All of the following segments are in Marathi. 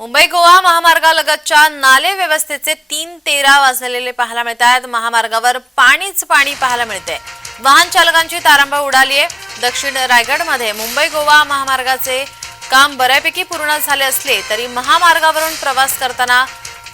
मुंबई गोवा महामार्गालगतच्या नाले व्यवस्थेचे तीन तेरा वाजलेले पाहायला मिळत आहेत महामार्गावर पाणीच पाणी पाहायला मिळते वाहन चालकांची तारांबळ उडाली आहे दक्षिण रायगडमध्ये मुंबई गोवा महामार्गाचे काम बऱ्यापैकी पूर्ण झाले असले तरी महामार्गावरून प्रवास करताना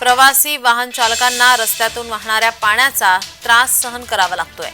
प्रवासी वाहन चालकांना रस्त्यातून वाहणाऱ्या पाण्याचा त्रास सहन करावा लागतोय.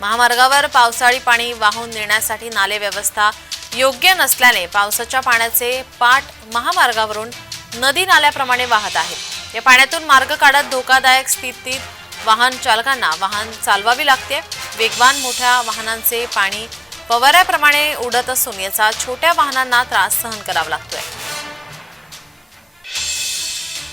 महामार्गावर पावसाळी पाणी वाहून नेण्यासाठी नाले व्यवस्था योग्य नसल्याने पावसाच्या पाण्याचे पाठ महामार्गावरून नदी नाल्याप्रमाणे वाहत आहेत या पाण्यातून मार्ग काढत धोकादायक स्थितीत वाहन चालकांना वाहन चालवावी लागते. वेगवान मोठ्या वाहनांचे पाणी पवाऱ्याप्रमाणे उडत असून याचा छोट्या वाहनांना त्रास सहन करावा लागतोय.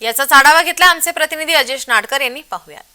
याचा आढावा घेतला आमचे प्रतिनिधी अजेश नाडकर यांनी. पाहूयात.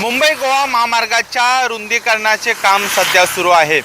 मुंबई गोवा महामार्गाच्या रुंदीकरणाचे काम सध्या सुरू आहे.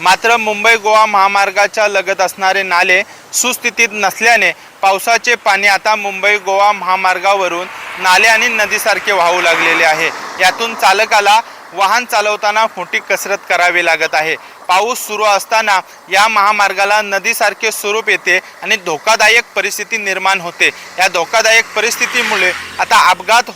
मात्र मुंबई गोवा महामार्गाच्या लगत असणारे नाले सुस्थितीत नसल्याने पावसाचे पाणी आता मुंबई गोवा महामार्गावरून नाले आणि नदीसारखे वाहू लागलेले आहे. यातून चालकाला वाहन चालवताना मोठी कसरत करावी लागत आहे. पाऊस सुरू असताना या महामार्गाला नदीसारखे स्वरूप येते आणि धोकादायक परिस्थिती निर्माण होते. या धोकादायक परिस्थितीमुळे आता अपघात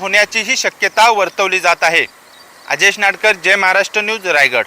होण्याचीही शक्यता वर्तवली जात आहे. अजेश नाडकर जय महाराष्ट्र न्यूज रायगड.